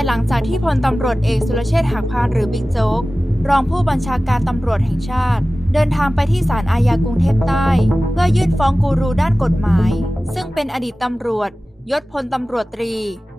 ายหลังจากที่พลตำรวจเอกสุรเชษฐ์หักพานหรือบิ๊กโจ๊ก รองผู้บัญชาการตำรวจแห่งชาติ เดินทางไปที่ศาลอาญากรุงเทพใต้ เพื่อยื่นฟ้องกูรูด้านกฎหมาย ซึ่งเป็นอดีตตำรวจ ยศพลตำรวจตรี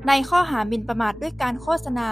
ในข้อหาหมิ่นประมาทด้วยการโฆษณา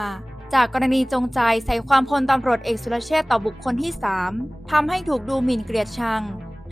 จากกรณีจงใจใส่ความพลตำรวจเอกสุรเชษฐ์ต่อบุคคลที่ 3ทำให้ถูกดูหมิ่นเกลียดชัง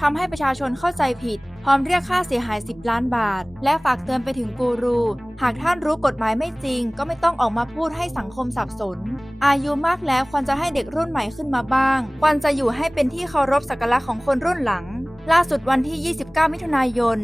ทำให้ประชาชนเข้าใจผิด พร้อมเรียกค่าเสียหาย 10 ล้านบาท และฝากเตือนไปถึงกูรู หากท่านรู้กฎหมายไม่จริง ก็ไม่ต้องออกมาพูดให้สังคมสับสน อายุมากแล้วควรจะให้เด็กรุ่นใหม่ขึ้นมาบ้าง ควรจะอยู่ให้เป็นที่เคารพสักการะของคนรุ่นหลัง ล่าสุดวันที่ 29 มิถุนายน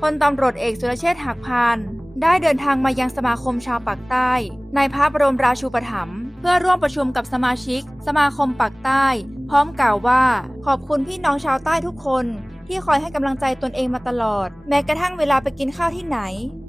พลตำรวจเอกสุรเชษฐ์หักพานได้เดินทางมายังสมาคมชาวปากใต้ ในพระบรมราชูปถัมภ์เพื่อร่วมประชุมกับสมาชิก สมาคมปากใต้ พร้อมกล่าวว่า ขอบคุณพี่น้องชาวใต้ทุกคน ที่คอยให้กำลังใจตนเองมาตลอด แม้กระทั่งเวลาไปกินข้าวที่ไหน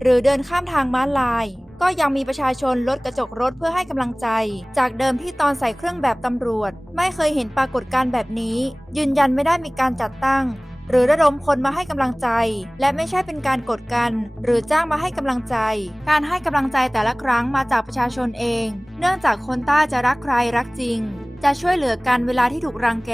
หรือเดินข้ามทางม้าลาย ก็ยังมีประชาชนลดกระจกรถเพื่อให้กำลังใจ จากเดิมที่ตอนใส่เครื่องแบบตำรวจ ไม่เคยเห็นปรากฏการณ์แบบนี้ ยืนยันไม่ได้มีการจัดตั้งหรือระดมคนมาให้กำลังใจ และไม่ใช่เป็นการกดกัน หรือจ้างมาให้กำลังใจ การให้กำลังใจแต่ละครั้งมาจากประชาชนเอง เนื่องจากคนใต้จะรักใครรักจริง จะช่วยเหลือกันเวลาที่ถูกรังแก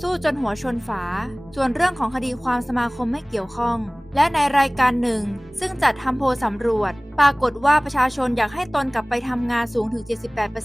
สู้จนหัวชนฝา ส่วนเรื่องของคดีความสมาคมไม่เกี่ยวข้อง และในรายการหนึ่ง ซึ่งจัดทำโพลสำรวจ ปรากฏว่าประชาชนอยากให้ตนกลับไปทำงานสูงถึง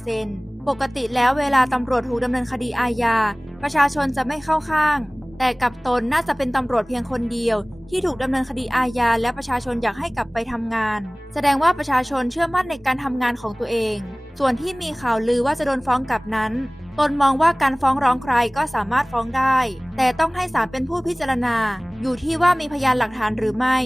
78%ปกติแล้วเวลาตำรวจถูกดำเนินคดีอาญา ประชาชนจะไม่เข้าข้าง แต่กับตนน่าจะเป็นตำรวจเพียงคนเดียว ที่ถูกดำเนินคดีอาญาและประชาชนอยากให้กลับไปทำงาน แสดงว่าประชาชนเชื่อมั่นในการทำงานของตัวเอง ส่วนที่มีข่าวลือว่าจะโดนฟ้องกลับนั้น ตนมองว่าการฟ้องร้องใครก็สามารถฟ้องได้ แต่ต้องให้ศาลเป็นผู้พิจารณา อยู่ที่ว่ามีพยานหลักฐานหรือไม่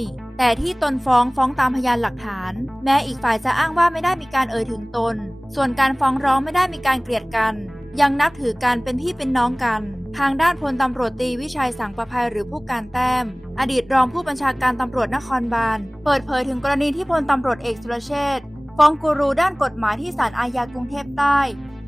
แต่ที่ตนฟ้องฟ้องตามพยานหลักฐาน แม้อีกฝ่ายจะอ้างว่าไม่ได้มีการเอ่ยถึงตน ส่วนการฟ้องร้องไม่ได้มีการเกลียดกัน ยังนับถือกันเป็นพี่เป็นน้องกัน ทางด้านพลตำรวจตีวิชัยสังประภัยหรือผู้การแต้ม อดีตรองผู้บัญชาการตำรวจนครบาล เปิดเผยถึงกรณีที่พลตำรวจเอกสุรเชษฐ์ฟ้องกูรูด้านกฎหมายที่ศาลอาญากรุงเทพใต้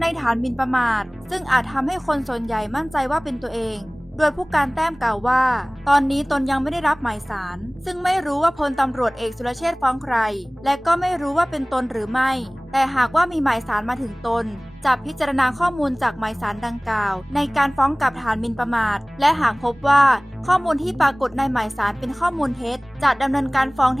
ในฐานหมินประมาท ซึ่งอาจทำให้คนส่วนใหญ่มั่นใจว่าเป็นตัวเอง โดยผู้การแต้มกล่าวว่า ตอนนี้ตนยังไม่ได้รับหมายสาร ซึ่งไม่รู้ว่าพลตำรวจเอกสุรเชษฟ้องใคร และก็ไม่รู้ว่าเป็นตนหรือไม่ แต่หากว่ามีหมายสารมาถึงตนจะพิจารณาข้อมูลจากหมายสารดังกล่าว ในการฟ้องกับฐานมินประมาท และหากพบว่าข้อมูลที่ปรากฏในหมายสารเป็นข้อมูลเท็จ จะดำเนินการฟ้องเ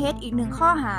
ท็จอีกหนึ่งข้อหา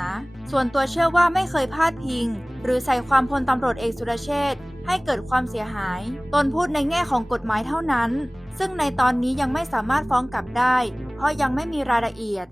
ส่วนตัวเชื่อว่าไม่เคยพลาดพิง หรือใส่ความพลตำรวจเอกสุรเชษ ให้เกิดความเสียหาย ตนพูดในแง่ของกฎหมายเท่านั้น ซึ่งในตอนนี้ยังไม่สามารถฟ้องกลับได้ เพราะยังไม่มีรายละเอียด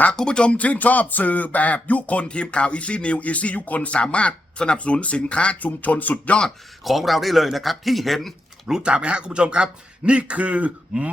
หากคุณผู้ชมชื่นชอบสื่อแบบยุคนทีมข่าว Easy New Easy ยุคนสามารถสนับสนุนสินค้าชุมชนสุดยอดของเราได้เลยนะครับ ที่เห็นรู้จักไหมฮะคุณผู้ชมครับ นี่คือ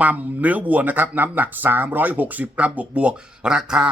มัมเนื้อวัวนะครับ น้ำหนัก 360 กรัมบวกบวกราคา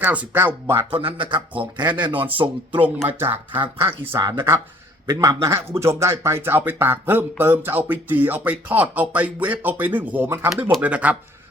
199 บาทเท่านั้นนะครับ ของแท้แน่นอนส่งตรงมาจากทางภาคอีสานนะครับ เป็นหม่ำนะฮะคุณผู้ชมได้ไปจะเอาไปตากเพิ่มเติมจะเอาไปจีเอาไปทอดเอาไปเวฟเอาไปนึ่งโหมันทำได้หมดเลยนะครับ